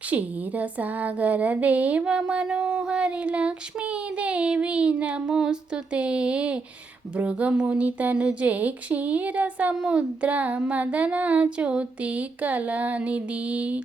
క్షీరసాగర దేవ మనోహరి లక్ష్మీదేవి నమోస్తుతే. భృగముని తనుజే క్షీర సముద్ర మదన జ్యోతి కళానిధి.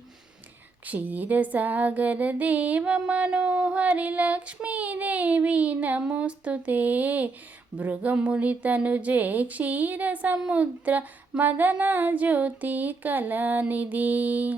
క్షీరసాగర దేవ మనోహరి లక్ష్మీదేవి నమోస్తుతే. భృగముని తనుజే క్షీర సముద్ర మదన జ్యోతి కళానిధి.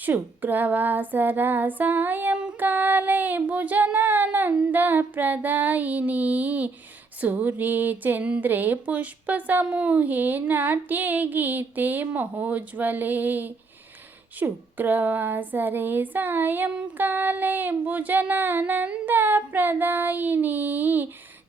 శుక్రవాసర సాయంకాలే భుజనానందప్రదాయిని సూర్యే చంద్రే పుష్పసమూహే నాట్యే గీతే మహోజ్వలే శుక్రవాసరే సాయంకాలే భుజనానందప్రదాయిని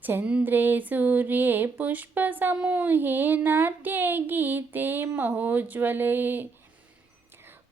చంద్రే సూర్యే పుష్పసమూహే నాట్యే గీతే మహోజ్వలే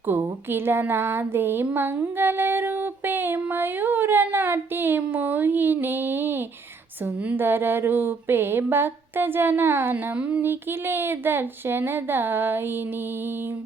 కోకిలనాదే మంగళరూపే మయూరనాట్యే మోహినే. సుందర సుందరరూపే భక్తజనానం నిఖిలే దర్శనదాయిని.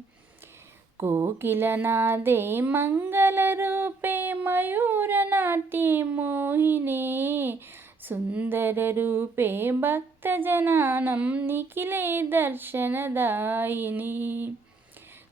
కోకిలనాదే మంగళరూపే మయూరనాట్యే మోహినే. సుందర సుందరరూపే భక్తజనానం నిఖిలే దర్శనదాయిని.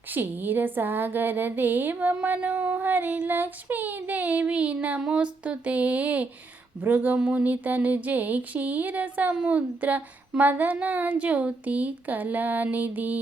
क्षीरसागरदेव मनोहरि लक्ष्मीदेवी नमोऽस्तु ते भृगमुनितनुजे क्षीरसमुद्र मदना ज्योतिकलानिधि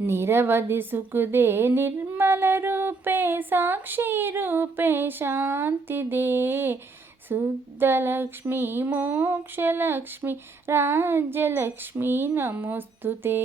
निरवधि सुखदे निर्मलरूपे साक्षीरूपे शान्तिदे शुद्धलक्ष्मी मोक्षलक्ष्मी राज्यलक्ष्मी नमोऽस्तु ते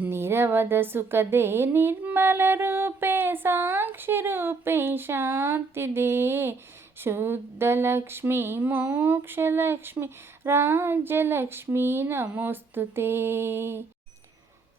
నిరవధ సుఖదే నిర్మల రూపే సాక్షి రూపే శాంతిదే. శుద్ధలక్ష్మి మోక్షలక్ష్మి రాజ్యలక్ష్మి నమోస్తుతే.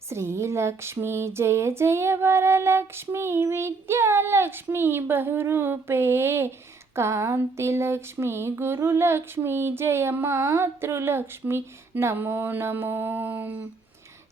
శ్రీలక్ష్మి జయ జయ వరలక్ష్మి విద్యాలక్ష్మి బహురూపే. కాంతిలక్ష్మి గురులక్ష్మి జయ మాతృలక్ష్మి నమో నమో.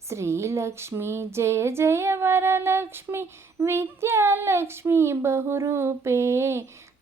శ్రీలక్ష్మి జయ జయ వరలక్ష్మి విద్యాలక్ష్మి బహురూపే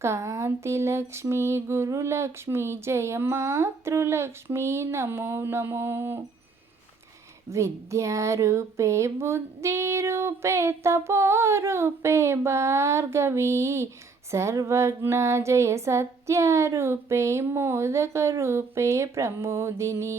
కాంతిలక్ష్మి గురులక్ష్మి జయ మాతృలక్ష్మి నమో నమో విద్యారూపే బుద్ధిరూపే తపోరూపే భార్గవి సర్వజ్ఞ జయ సత్యరూపే మోదకరూపే ప్రమోదిని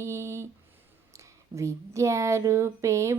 విద్యారూపే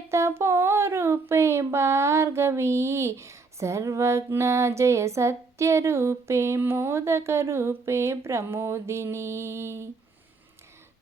తపో రూపే భార్గవి సర్వజ్ఞ జయ సత్య రూపే మోదక రూపే ప్రమోదిని.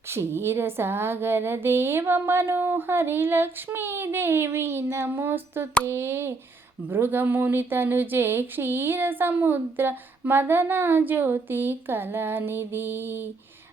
క్షీరసాగర దేవ మనోహరి లక్ష్మీదేవి నమోస్తుతే మృగముని తనుజే క్షీర సముద్ర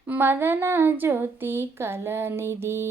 మదన జ్యోతి కలనిది.